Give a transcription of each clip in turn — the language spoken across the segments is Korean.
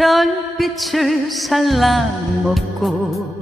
별빛을 살랑 먹고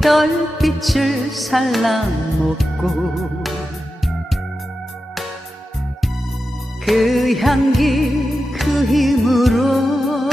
별빛을 살랑 먹고 그 향기 그 힘으로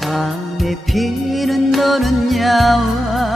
밤에 피는 너는 야와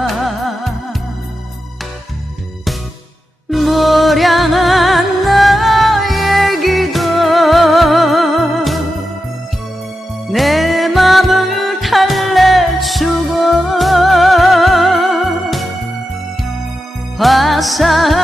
passar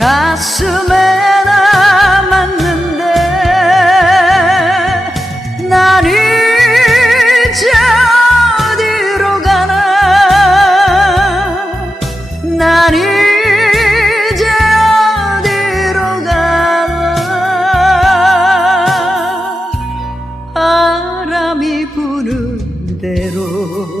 부는 대로.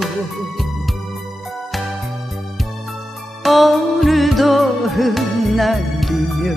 오늘도 흩날리며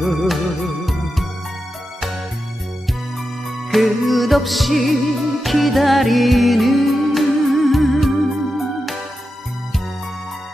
끝없이 기다리는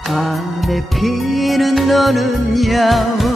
밤에 피는 너는 야와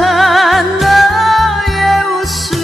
화사한 나의 웃음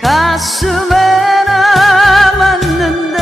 가슴에 남았는데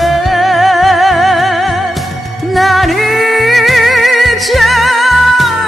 난 이제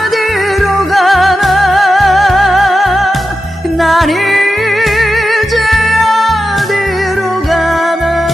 어디로 가나? 난 이제 어디로 가나?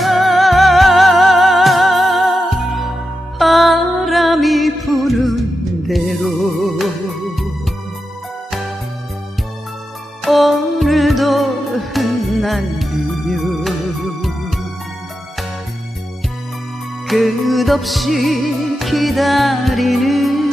바람이 부는 대로. 오늘도 흩날리며 끝없이 기다리는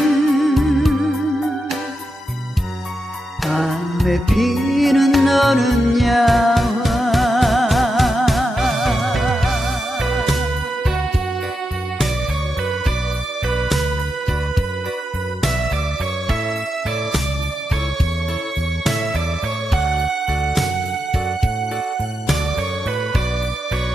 밤에 피는 너는 야와